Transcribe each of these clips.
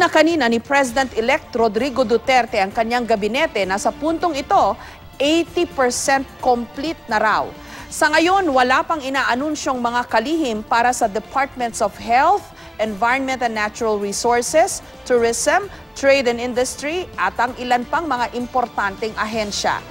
Na kanina ni President-elect Rodrigo Duterte ang kanyang gabinete na sa puntong ito, 80% complete na raw. Sa ngayon, wala pang inaanunsyong mga kalihim para sa Departments of Health, Environment and Natural Resources, Tourism, Trade and Industry at ang ilan pang mga importanteng ahensya.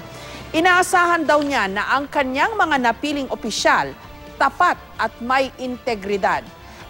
Inaasahan daw niya na ang kanyang mga napiling opisyal tapat at may integridad.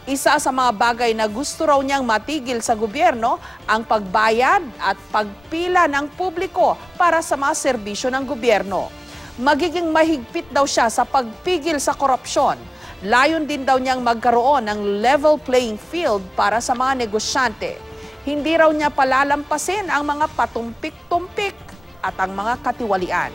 Isa sa mga bagay na gusto raw niyang matigil sa gobyerno ang pagbayad at pagpila ng publiko para sa mga serbisyo ng gobyerno. Magiging mahigpit daw siya sa pagpigil sa korupsyon. Layon din daw niyang magkaroon ng level playing field para sa mga negosyante. Hindi raw niya palalampasin ang mga patumpik-tumpik at ang mga katiwalian.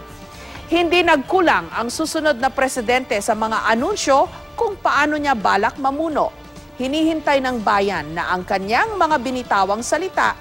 Hindi nagkulang ang susunod na presidente sa mga anunsyo kung paano niya balak mamuno. Hinihintay ng bayan na ang kanyang mga binitawang salita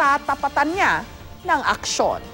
tatapatan niya ng aksyon.